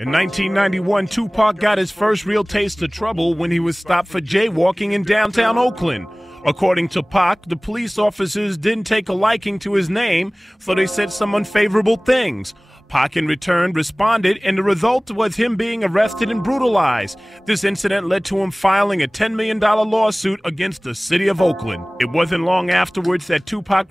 In 1991, Tupac got his first real taste of trouble when he was stopped for jaywalking in downtown Oakland. According to Pac, the police officers didn't take a liking to his name, so they said some unfavorable things. Pac in return responded, and the result was him being arrested and brutalized. This incident led to him filing a $10 million lawsuit against the city of Oakland. It wasn't long afterwards that Tupac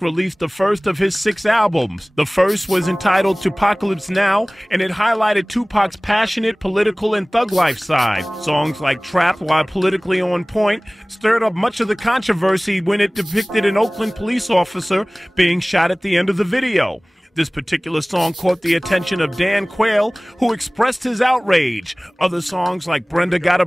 released the first of his six albums. The first was entitled 2Pacalypse Now, and it highlighted Tupac's passionate political and thug life side. Songs like Trap, while politically on point, stirred up much of the controversy when it depicted an Oakland police officer being shot at the end of the video. This particular song caught the attention of Dan Quayle, who expressed his outrage. Other songs like Brenda Got a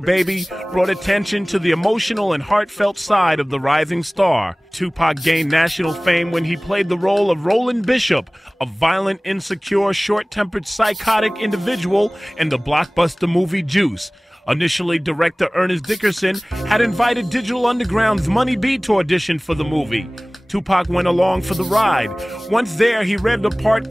Baby brought attention to the emotional and heartfelt side of the rising star. Tupac gained national fame when he played the role of Roland Bishop, a violent, insecure, short tempered, psychotic individual in the blockbuster movie Juice. Initially, director Ernest Dickerson had invited Digital Underground's Money B to audition for the movie. Tupac went along for the ride. Once there, he read the part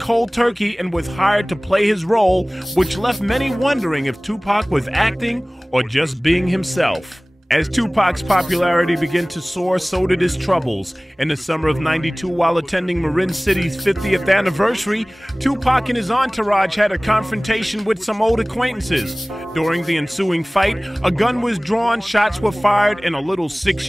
cold turkey and was hired to play his role, which left many wondering if Tupac was acting or just being himself. As Tupac's popularity began to soar, so did his troubles. In the summer of 92, while attending Marin City's 50th anniversary, Tupac and his entourage had a confrontation with some old acquaintances. During the ensuing fight, a gun was drawn, shots were fired, and a little six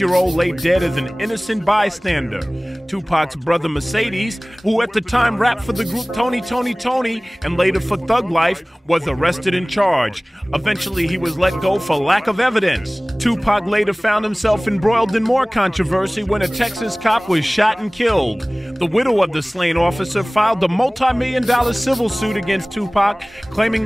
year old lay dead as an innocent bystander. Tupac's brother Mercedes, who at the time rapped for the group Tony Toni Toné and later for Thug Life, was arrested and charged. Eventually, he was let go for lack of evidence. Tupac Tupac later found himself embroiled in more controversy when a Texas cop was shot and killed. The widow of the slain officer filed a multi million dollar civil suit against Tupac, claiming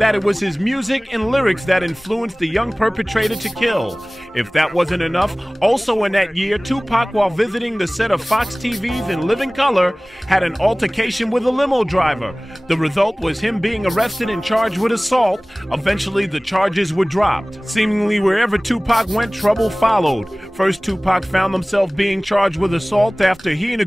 that it was his music and lyrics that influenced the young perpetrator to kill. If that wasn't enough, also in that year, Tupac, while visiting the set of Fox TVs in living color, had an altercation with a limo driver. The result was him being arrested and charged with assault. Eventually, the charges were dropped. Seemingly, wherever Tupac went, trouble followed. First, Tupac found himself being charged with assault after he and a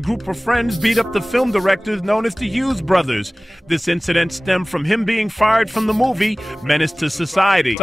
group of friends beat up the film directors known as the Hughes brothers. This incident stemmed from him being fired from the movie Menace to Society.